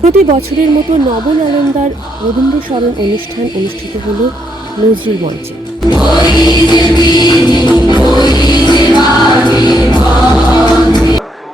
প্রতি বছরের মতো নবনালন্দার রবীন্দ্রস্মরণ অনুষ্ঠান অনুষ্ঠিত হলো নজরুল মঞ্চে।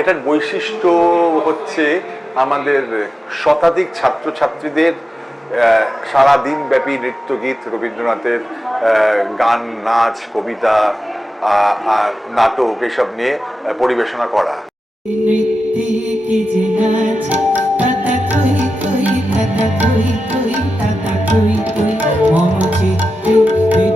এটার বৈশিষ্ট্য হচ্ছে আমাদের শতাধিক ছাত্রছাত্রীদের আহ, সারাদিন ব্যাপী নৃত্যগীত রবীন্দ্রনাথের আহ, গান নাচ কবিতা আহ, আর নাটক এসব নিয়ে পরিবেশনা করা।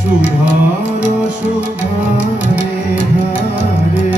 সুধার সুধারে ধারে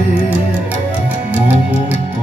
মম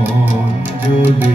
অঞ্জলি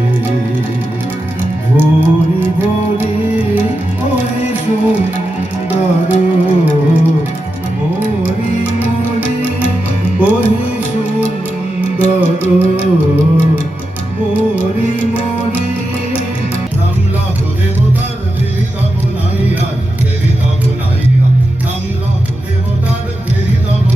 ওরে সুন্দর মরি মরি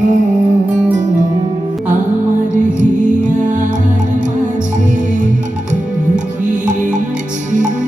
গো আমার হিয়ার মাঝে লুকিয়েছি। দেখতে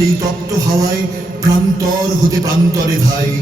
সেই তপ্ত হাওয়ায় প্রান্তর হতে প্রান্তরে ধায়,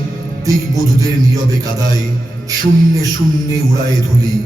দিকবধূদের নীরবে কাদায়, শূন্যে শূন্যে উড়ায় ধুলি।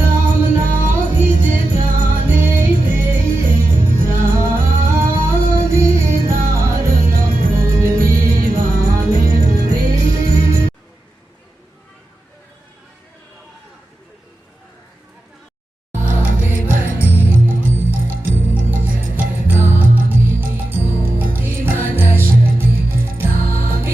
রাম না